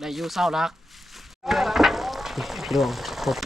ได้อยู่เศร้ารักพี่น้องครบ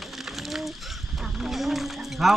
เข้า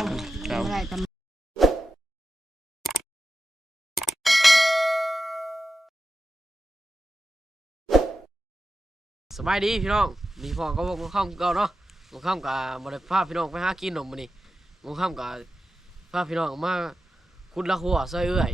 อะไรจำสบายดีพี่น้องนี่พ่อก็บอกข้ามเก่าเนาะบอกข้ามกับบริภาพพี่น้องไปหากินหนมมื้อนี้บอกข้ามกับพาพี่น้องมาคุดละหัวซอยเอื้อย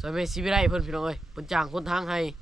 ซอยเมซิวิไลเพิ่นพี่น้องเอ้ยเพิ่นจ้างคนทางให้ไป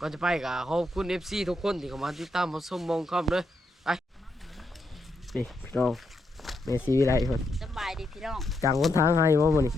ก่อนจะไปกับขอบคุณ FC ทุกคนที่เข้ามาติดตามมาชมมองข้ามเด้อนี่พี่น้องเมซีวิไลเพิ่นสบายดีพี่น้องจ้างคนทางให้บ่มื้อนี้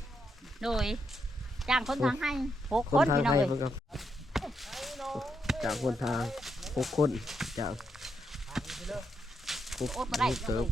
โดยจ้างคนทางให้หกคคนนทางพี่น้องให้เลยเพิ่นก็จ้างคนทางหกคนจ้างหกโอ๊ตมาได้เติม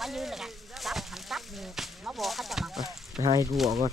มายืนเลยกันจับหันจับนี่มาบอกเขาจะมาไปให้ดูออกก่อน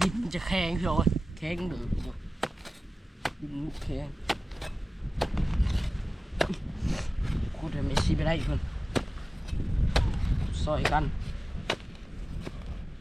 ดินมันจะแข็งพี่น้องเอ้ยแข็งเดือดดินมันแข็งคุดให้เมซิวิไลเพิ่นซอยกัน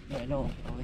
เดี๋ยวเอาไป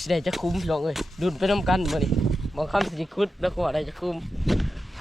สิได้จะคุ้มพี่น้องเอ้ยดุนไปน้ำกันมื้อนี้บางคำสิคุดแล้วก็ได้จะคุ้ม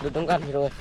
ดุนน้ำกันพี่น้องเอ้ย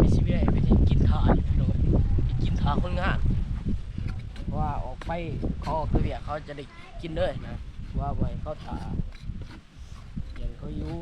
มีชีวิตได้ไปที่กินทานพี่น้องเอ้ยไปกินทานคนงานเพราะว่าออกไปเขาออกตัว เขาจะได้กินเลยนะว่าไว้เขาตาอย่างเขาอยู่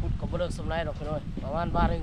พูดก็บ่เลิกสำไรหรอกพี่น้อยประมาณบ้านหนึ่ง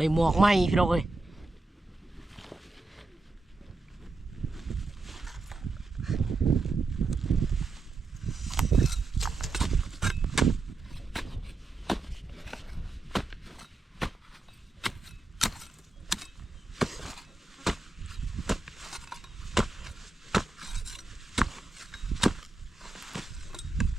ได้หมวกไหมพี่น้องเอ้ย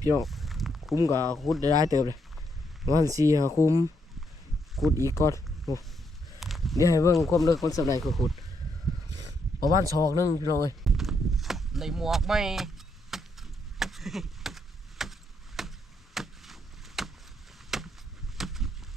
พี่น้อง คุ้มกับคุดได้ได้เติมเลยวันสี่หาคุ้มคุดอีกก่อนโอ้เดี๋ยวให้เบิ่งความเลิกคนสำไรคือคุดประมาณสองหนึงพี่น้องเอ้ยในหมวกไหม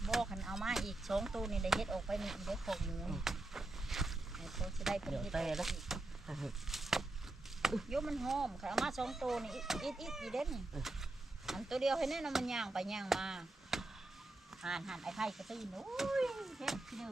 โบคันเอามาอีกสองตู้นี่ได้เฮ็ดออกไปนี่อีกได้ของหมูนี่ไอ้โตสิได้เพิ่นเฮ็ดออกไปอีกโยมมันหอมคันเอามาสองตู้นี่อิดอิดอีเด่น อันตัวเดียวให้แน่นอนมันย่างไปย่างมาห่านห่านไอ้ไข่กระตีนโอ้ยเฮ็ดขี้หนู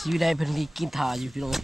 อไม่ซีวิได้เพิ่นที่กินถ่าอยู่พี่น้องเอ้ย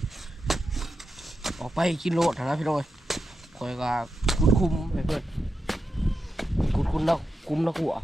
ออกไปกินโลดนะพี่น้องเอ้ยคอยก็คุดคุ้มให้เพิ่นคุดคุ้มนักคุ้มนักหัว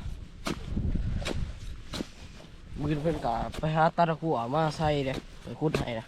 มือเพิ่นก็ไปหาตาตะกัวมาใส่เด้ไปคุดให้นะ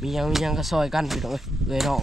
มียังมียังก็ซอยกันพี่น้องเอ้ยเอ้ยน้อง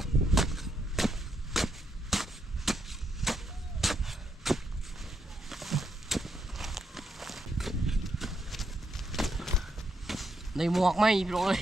ในหมวกไหมพี่น้องเอ้ย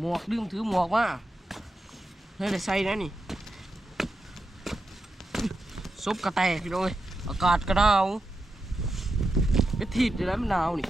หมวกลืมถือหมวกมาเฮ้ยไปใส่นะนี่ซบกระแตกพี่น้องเอ้ยอากาศก็หนาวไปถีดอยู่แล้วมันหนาวนี่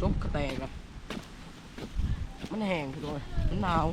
ซบกระแตกอะมันแห้งพี่น้องเอ้ยมันหนาว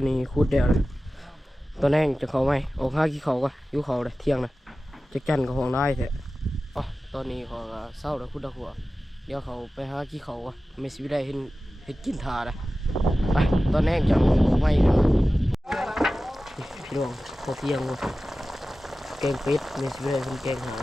ตัวนี้คูดเดียวเลยตัวแน่งจะเขาไหมออกห้ากี่เขาก็อยู่เขาเลยเที่ยงนะจะกันกับห้องได้แท้อ๋อตอนนี้เขาก็เศร้าแล้วคุดตะหัวเดี๋ยวเขาไปหากี่เขาก็ไม่สิได้เห็นเห็นกินทาเลยไปตอนแน่งจะออกไม่เลยพี่ดวงพอเที่ยงเลยแกงเป็ดเมซิบิได้คนแกงหา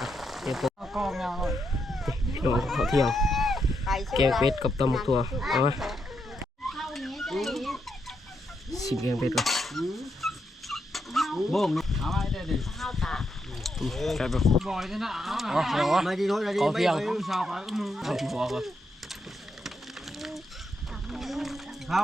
อะเดี๋ยวผมเอากองเงาเลยพี่น้องขอเที่ยวไปแกงเป็ดกับตำบักถั่วเอาไหมเข้านี้จะ ได้ชิมแกงเป็ดก่อนบ่งเอาไว้ได้ดิเข้าตาแกงแบบบ่อยจะน่ะเอาอ๋อเดี๋ยววะมาดีโน้ตมาดีขอเที่ยวไม่ชาวไปก็มือเอาหัวก่อนเข้า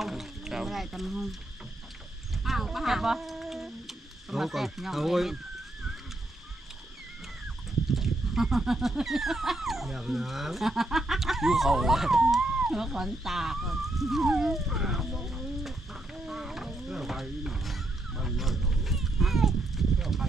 อะไรตำห้องอ้าวก็หาบ่เอาก่อนเอาไว้อย่างนั้นยูเขาวะเมื่อก่อนตาก่อน เรื่งไปหน่อยบ้าเองเรื่องไป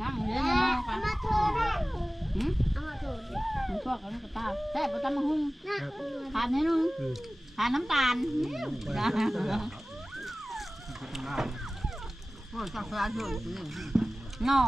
นั่งเล่นมากันมาโทรด้วยเอามาโทรดิมันชอบกันก็ตาแซ่บตำห้องน่ะทานให้นุ่งทานน้ำตาลนะโอ้จักรานเถอะนอ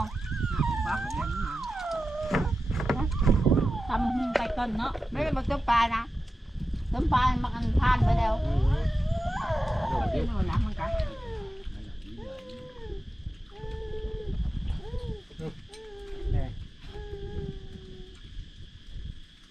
ตำห้องไปก่อนเนาะไม่ได้มาต้มปลานะต้มปลามันทานไปแล้ว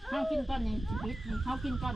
ข้าวกินก้อนยังชีวิตข้าวกินก้อน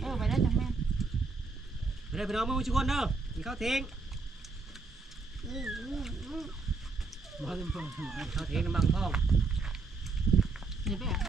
เออไปได้จังแม่เดี๋ยวพี่น้องมาทุกคนเด้อกินข้าวเทงมาทุกคนข้าวเทงน้ำมันพ่อง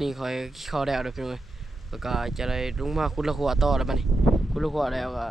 นี่คอยข้าวแล้วเด้อพี่น้องแล้วก็จะได้ลงมาคุณละขัวต่อแล้วบัดนี้คุณละขัวแล้วก็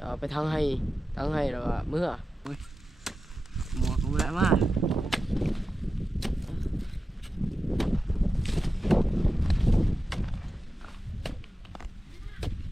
จะเอาไปทั้งให้ทั้งให้แล้วก็เมื่อหมวกกูแล้วมา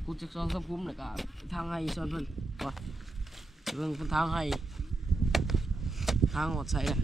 กูจะซอนสับคุ้มแล้วก็ทางให้ซ้อนเพิ่นว่าเรื่องเพิ่นทางให้ทางหมดใส่ละ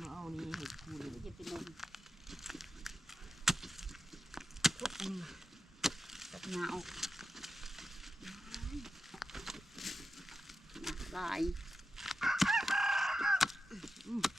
มาเอานี่ให้กูเลย จะเป็นลมหนาวลาย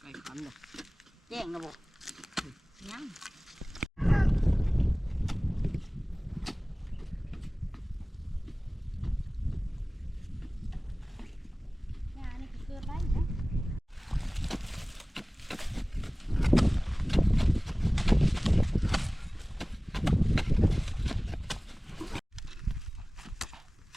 ไก่ขันเน่ะแจ้งนะบบยัง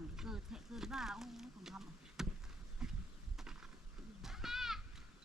างเกิดแทะเกิดบ้าโอ้ผมทำ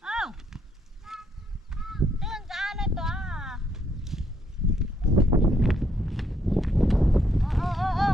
เอ้าเตือนจ้าเลยตัวโอ้โอ้โอ้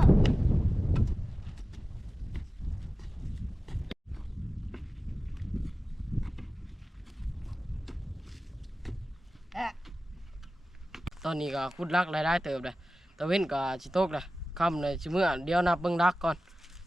ตอนนี้ก็คุดรักรายได้เติบเลยตะเว้นก็ชิโตกเลยคำเลยชิเมื่อเดียวนะเบิ่งรักก่อน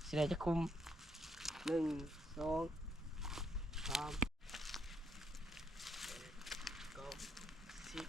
สิได้จะคุมหนึ่งสองสามเก้าสิบ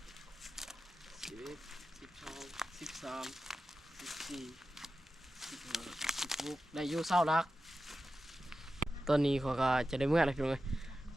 สิบเอ็ดสิบสองสิบสามสิบสี่สิบห้าสิบหกได้อยู่เศร้าลัก ตอนนี้เขาก็จะได้เมื่อไรพี่น้องเอ้ย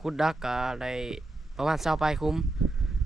คุดดักก็ได้ประมาณเศร้าไปคุ้ม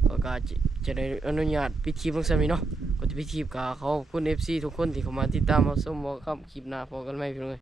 เขาก็จะจะได้อนุญาตปิดคลิปลงสมีเนาะก็จะปิดคลิปกับเขาคุณเอฟซีทุกคนที่เข้ามาติดตามมาส้มบอกครับคลิปหน้าพอกันไหมพี่น้องเอ้ย